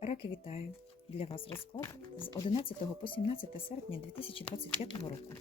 Раки вітаю! Для вас розклад з 11 по 17 серпня 2025 року.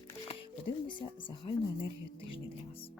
Подивимося загальну енергію тижня для вас.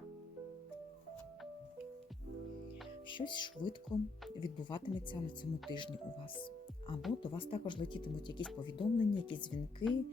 Щось швидко відбуватиметься на цьому тижні у вас. Або до вас також летітимуть якісь повідомлення, якісь дзвінки,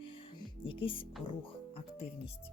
якийсь рух, активність.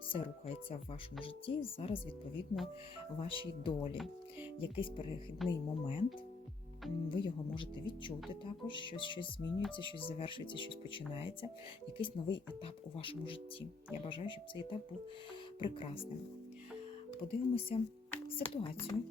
Все рухається в вашому житті. Зараз, відповідно, вашій долі. Якийсь перехідний момент. Ви його можете відчути також, щось, щось змінюється, щось завершується, щось починається, якийсь новий етап у вашому житті. Я бажаю, щоб цей етап був прекрасним. Подивимося ситуацію,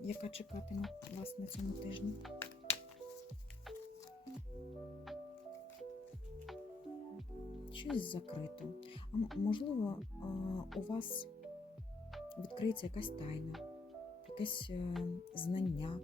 яка чекатиме вас на цьому тижні. Щось закрито. А можливо, у вас відкриється якась тайна, якесь е, знання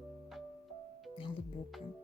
глибоке,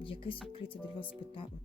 якесь відкриється для вас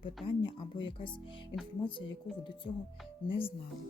питання або якась інформація, яку ви до цього не знали.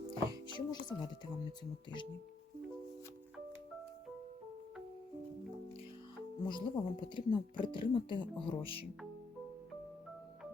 Що може завадити вам на цьому тижні? Можливо, вам потрібно притримати гроші,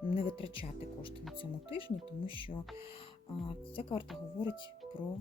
не витрачати кошти на цьому тижні, тому що ця карта говорить про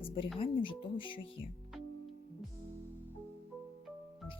зберігання вже того, що є.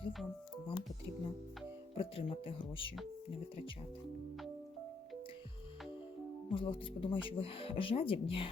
Можливо, вам потрібно притримати гроші, не витрачати. Можливо, хтось подумає, що ви жадібні,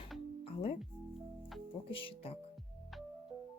але поки що так.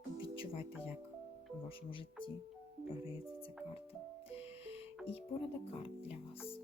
Відчувайте, як у вашому житті програється ця карта. І порада карт для вас.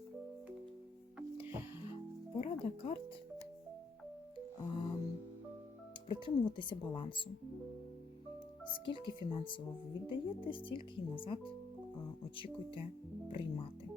Порада карт ам, притримуватися балансу. Скільки фінансово ви віддаєте, стільки і назад очікуйте приймати.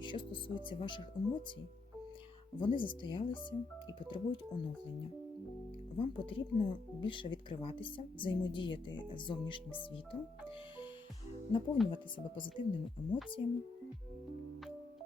Що стосується ваших емоцій, вони застоялися і потребують оновлення. Вам потрібно більше відкриватися, взаємодіяти з зовнішнім світом, наповнювати себе позитивними емоціями,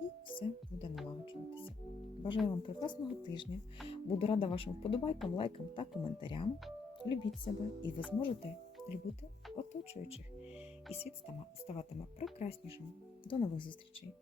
і все буде налагоджуватися. Бажаю вам прекрасного тижня. Буду рада вашим вподобайкам, лайкам та коментарям. Любіть себе, і ви зможете любити оточуючих. І світ ставатиме прекраснішим. До нових зустрічей!